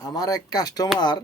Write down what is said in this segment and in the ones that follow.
আমার এক কাস্টমার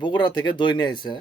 বগুড়া থেকে দই নিয়ে আইছে।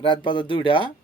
রাত বাজার দুইটা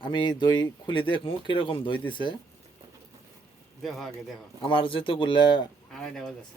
আমি দই খুলে দেখমু কীরকম দই দিছে। দেখো আগে দেখো। আমার যাচ্ছে।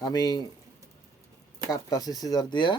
আমি কাটতাছি সিজার দিয়া।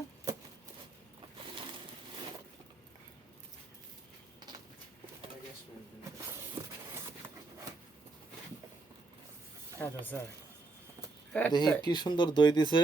দেখি কি সুন্দর দই দিছে।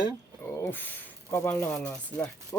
উফ কপালটা ভালো আছে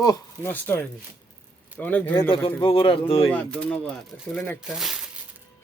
ওহ। নষ্ট হয়নি। অনেক দেখুন বগুড়ার দই। ধন্যবাদ তুলেন একটা।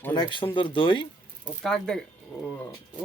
অনেক সুন্দর দই। ও কাক দেখ ও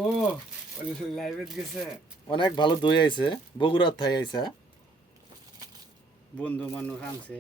ও লাইভে গেছে। অনেক ভালো দই আইছে বগুড়ার থাই আইসা বন্ধু মানুষ আনছে।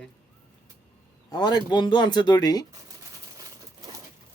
আমার এক বন্ধু আনছে দড়ি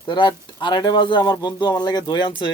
রাত আড়াইটা বাজে আমার বন্ধু আমার লাগে দই আনছে।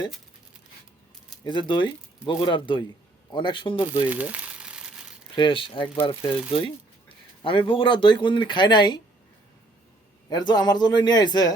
এই যে দই, বগুড়ার দই। অনেক সুন্দর দই যে। ফ্রেশ, একবার ফ্রেশ দই। আমি বগুড়ার দই কোনদিন খাই নাই। এর তো আমার জন্য নিয়ে আইছে।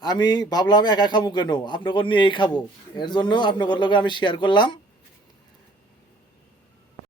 আমি ভাবলাম একা খাব কেন? আপনাকে নিয়েই খাব। এর জন্য আপনাদের লগে আমি শেয়ার করলাম।